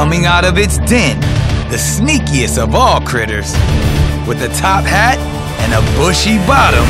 coming out of its den, the sneakiest of all critters. With a top hat and a bushy bottom,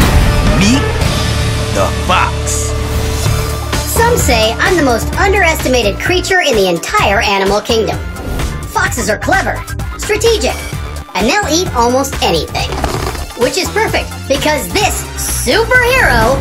meet the fox. Some say I'm the most underestimated creature in the entire animal kingdom. Foxes are clever, strategic, and they'll eat almost anything. Which is perfect because this superhero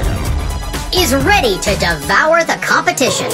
is ready to devour the competition.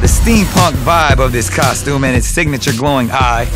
The steampunk vibe of this costume and its signature glowing eye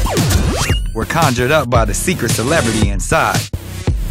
were conjured up by the secret celebrity inside.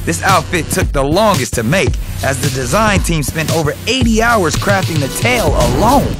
This outfit took the longest to make, as the design team spent over 80 hours crafting the tail alone.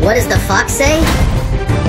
What does the fox say?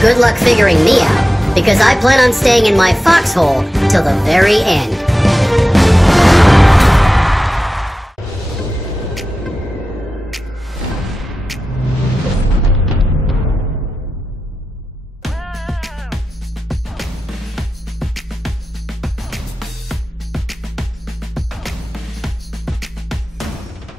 Good luck figuring me out, because I plan on staying in my foxhole till the very end.